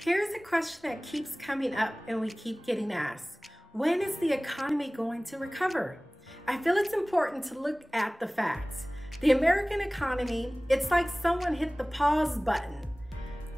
Here's a question that keeps coming up and we keep getting asked. When is the economy going to recover? I feel it's important to look at the facts. The American economy, it's like someone hit the pause button.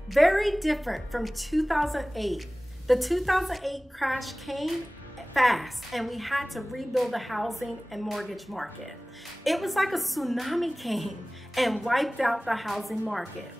Very different from 2008. The 2008 crash came fast and we had to rebuild the housing and mortgage market. It was like a tsunami came and wiped out the housing market.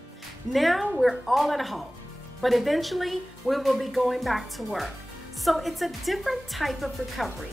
Now we're all at home but eventually we will be going back to work. So it's a different type of recovery.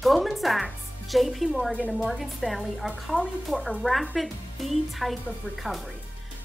Goldman Sachs, JP Morgan, and Morgan Stanley are calling for a rapid V type of recovery.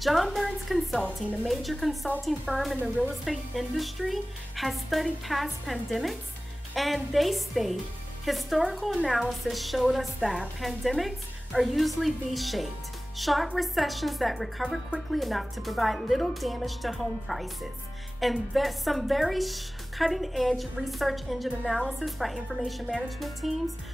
John Burns Consulting, a major consulting firm in the real estate industry, has studied past pandemics and they state historical analysis showed us that pandemics are usually V-shaped Sharp recessions that recover quickly enough to provide little damage to home prices. And some very cutting edge research engine analysis by information management teams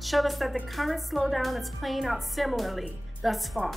showed us that the current slowdown is playing out similarly thus far.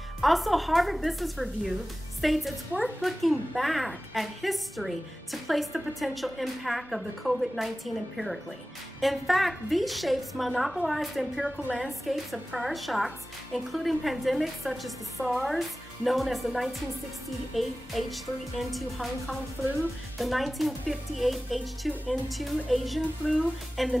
Also, Harvard Business Review states it's worth looking back at history to place the potential impact of the COVID-19 empirically. In fact, these shapes monopolized the empirical landscapes of prior shocks, including pandemics such as the SARS, known as the 1968 H3N2 Hong Kong flu, the 1958 H2N2 Asian flu, and the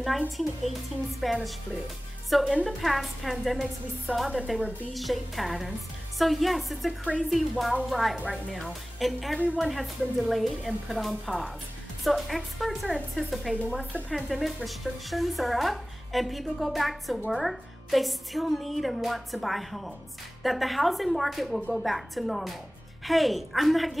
1918 Spanish flu. So in the past pandemics, we saw that they were V-shaped patterns. So yes, it's a crazy wild ride right now, and everyone has been delayed and put on pause. So experts are anticipating once the pandemic restrictions are up and people go back to work, they still need and want to buy homes, that the housing market will go back to normal. Hey, I'm not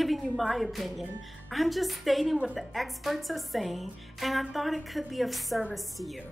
giving you my opinion. I'm just stating what the experts are saying, and I thought it could be of service to you.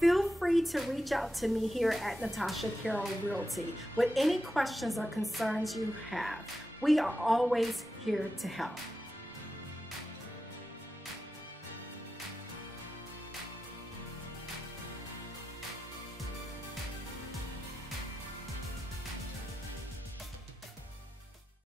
Feel free to reach out to me here at Natasha Carroll Realty with any questions or concerns you have. We are always here to help.